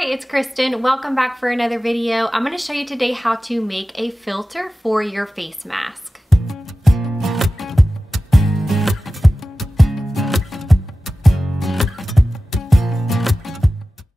Hi, it's Kristen. Welcome back for another video. I'm gonna show you today how to make a filter for your face mask.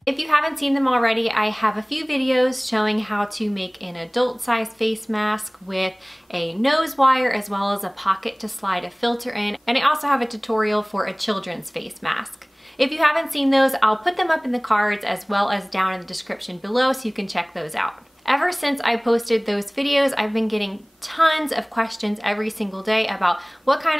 If you haven't seen them already, I have a few videos showing how to make an adult size face mask with a nose wire as well as a pocket to slide a filter in. And I also have a tutorial for a children's face mask. If you haven't seen those, I'll put them up in the cards as well as down in the description below so you can check those out. Ever since I posted those videos, I've been getting tons of questions every single day about what kind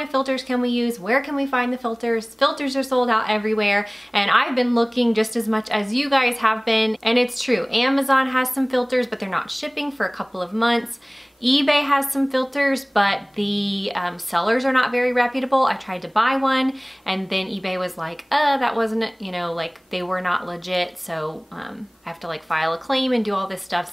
of filters can we use, where can we find the filters, filters are sold out everywhere, and I've been looking just as much as you guys have been, and it's true, Amazon has some filters, but they're not shipping for a couple of months eBay has some filters, but the um, sellers are not very reputable. I tried to buy one and then eBay was like, uh, that wasn't, you know, like they were not legit. So um, I have to like file a claim and do all this stuff.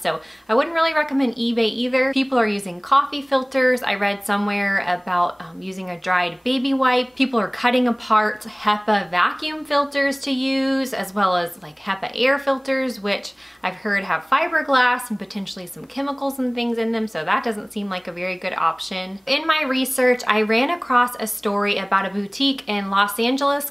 So I wouldn't really recommend eBay either. People are using coffee filters. I read somewhere about um, using a dried baby wipe. People are cutting apart HEPA vacuum filters to use as well as like HEPA air filters, which I've heard have fiberglass and potentially some chemicals and things in them. So that doesn't seem like a very good option. In my research, I ran across a story about a boutique in Los Angeles,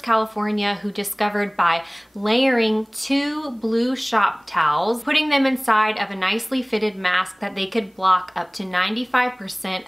California who discovered by layering two blue shop towels, putting them inside of a nicely fitted mask that they could block up to 95%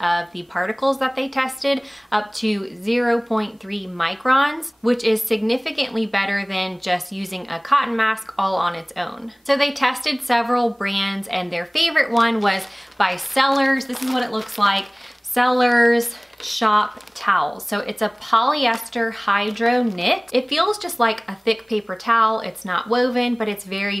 of the particles that they tested up to 0.3 microns, which is significantly better than just using a cotton mask all on its own. So they tested several brands and their favorite one was by Sellars. This is what it looks like. Sellars shop towels. So it's a polyester hydro knit. It feels just like a thick paper towel. It's not woven, but it's very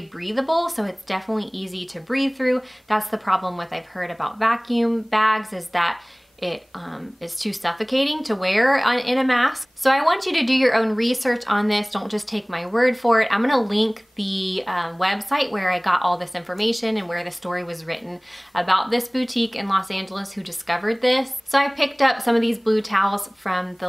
breathable. So it's definitely easy to breathe through. That's the problem with I've heard about vacuum bags is that it um, is too suffocating to wear on, in a mask. So I want you to do your own research on this. Don't just take my word for it. I'm gonna link the uh, website where I got all this information and where the story was written about this boutique in Los Angeles who discovered this. So I picked up some of these blue towels from the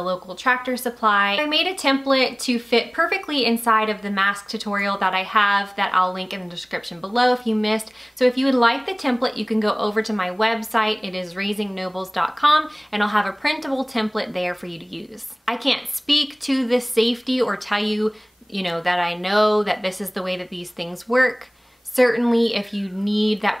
local tractor supply. I made a template to fit perfectly inside of the mask tutorial that I have that I'll link in the description below if you missed. So if you would like the template, you can go over to my website. It is raisingnobles.com and I'll have a printable template there for you to use. I can't speak to the safety or tell you, you know, that I know that this is the way that these things work. Certainly, if you need that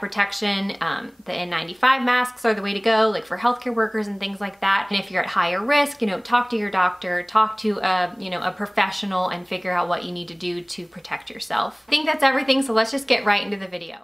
protection, um, the N95 masks are the way to go, like for healthcare workers and things like that. And if you're at higher risk, you know, talk to your doctor, talk to a, you know, a professional and figure out what you need to do to protect yourself. I think that's everything, so let's just get right into the video.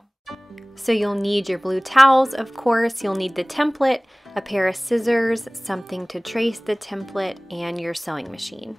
So you'll need your blue towels, of course, you'll need the template, a pair of scissors, something to trace the template, and your sewing machine.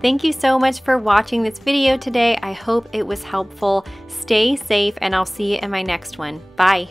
Thank you so much for watching this video today. I hope it was helpful. Stay safe and I'll see you in my next one. Bye.